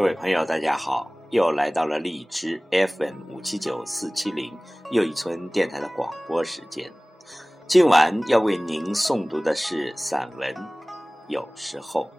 各位朋友，大家好，又来到了荔枝 FM 五七九四七零又一村电台的广播时间。今晚要为您诵读的是散文《有时候》，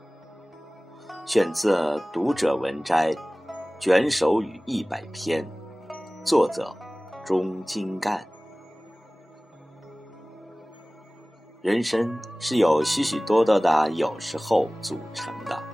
选自《读者文摘》卷首语一百篇，作者钟金干。人生是由许许多多的有时候组成的。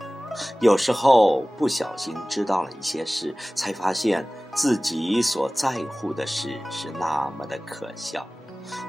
有时候不小心知道了一些事，才发现自己所在乎的事是那么的可笑。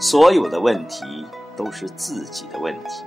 所有的问题都是自己的问题。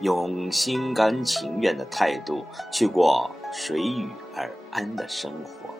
用心甘情愿的态度去过随遇而安的生活。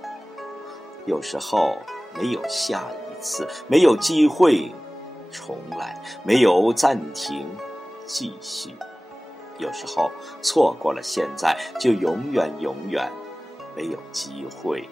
有时候没有下一次，没有机会重来，没有暂停，继续。有时候错过了现在，就永远永远没有机会。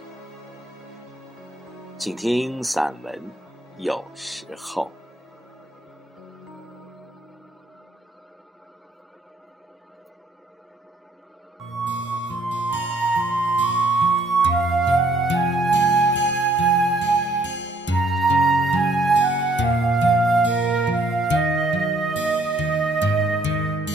请听散文，有时候。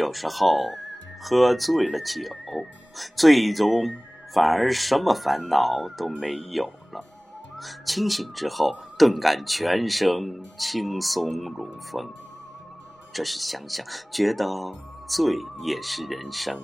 有时候喝醉了酒，最终反而什么烦恼都没有了。清醒之后，顿感全身轻松如风。这是想想觉得醉也是人生，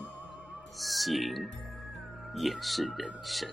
醒也是人生。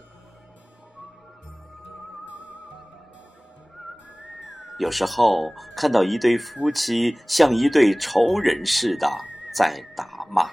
有时候看到一对夫妻像一对仇人似的。在打骂，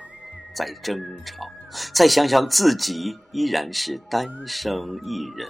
在争吵，再想想自己依然是单身一人，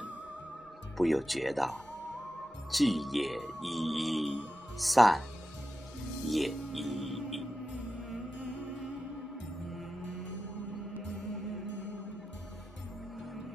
不由觉得聚也依依，散也依依。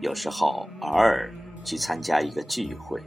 有时候偶尔去参加一个聚会，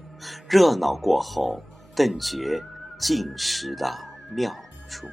热闹过后，顿觉静时的妙处。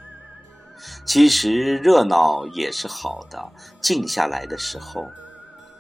其实热闹也是好的，静下来的时候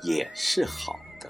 也是好的。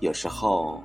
有时候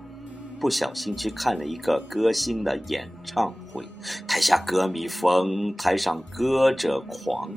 不小心去看了一个歌星的演唱会，台下歌迷疯，台上歌者狂，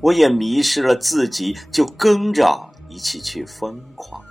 我也迷失了自己，就跟着一起去疯狂。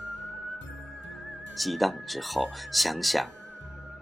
激荡之后，想想。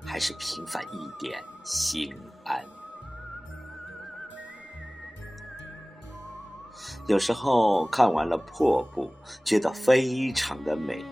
还是平凡一点，心安。有时候看完了破布，觉得非常的美。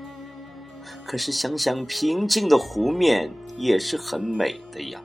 可是想想平静的湖面，也是很美的呀。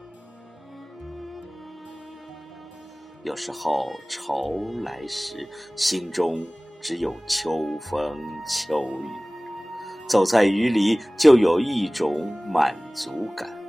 有时候愁来时，心中只有秋风秋雨，走在雨里，就有一种满足感。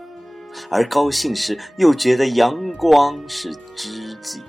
而高兴时，又觉得阳光是知己。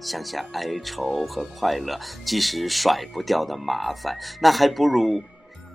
想想哀愁和快乐，即使甩不掉的麻烦，那还不如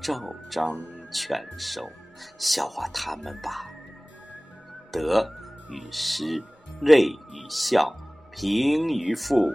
照章全收，笑话他们吧。得与失，泪与笑，贫与富，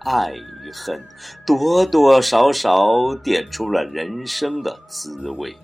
爱与恨，多多少少点出了人生的滋味。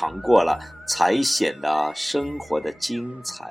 尝过了，才显得生活的精彩；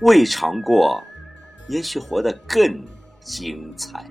未尝过，也许活得更精彩。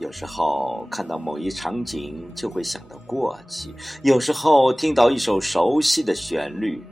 有时候看到某一场景，就会想到过去；有时候听到一首熟悉的旋律，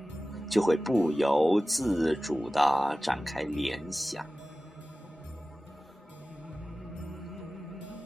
就会不由自主的展开联想。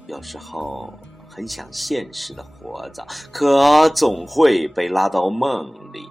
有时候很想现实的活着，可总会被拉到梦里。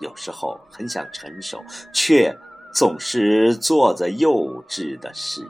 有时候很想成熟，却总是做着幼稚的事。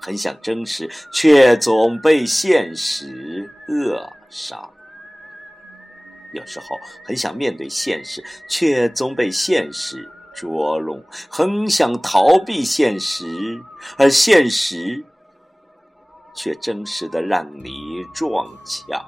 很想真实，却总被现实扼杀。有时候很想面对现实，却总被现实捉弄；很想逃避现实，而现实却真实的让你撞墙。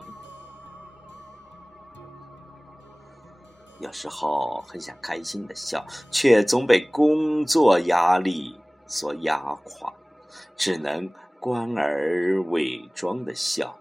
有时候很想开心的笑，却总被工作压力所压垮，只能关而伪装的笑，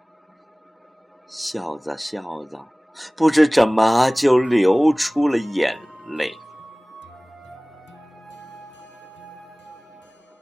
笑着笑着。不知怎么就流出了眼泪。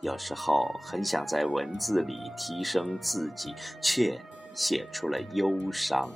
有时候很想在文字里提升自己，却写出了忧伤、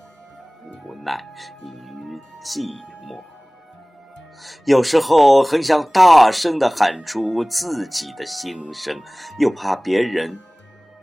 无奈与寂寞。有时候很想大声的喊出自己的心声，又怕别人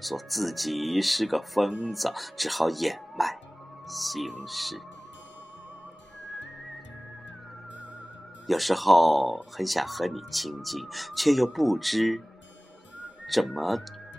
说自己是个疯子，只好掩埋心事。有时候很想和你亲近，却又不知怎么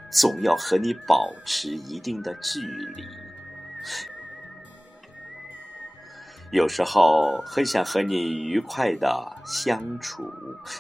总要和你保持一定的距离。有时候很想和你愉快的相处，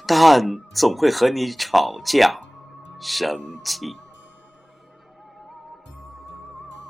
但总会和你吵架、生气。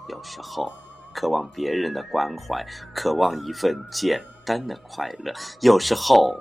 有时候渴望别人的关怀，渴望一份简单的快乐。有时候。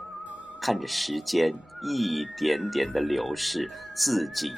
看着时间一点点的流逝，自己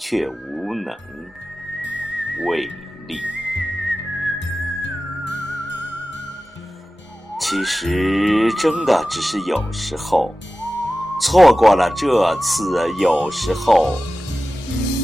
却无能为力。其实，真的只是有时候错过了这次，有时候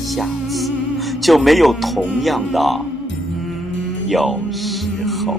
下次就没有同样的有时候。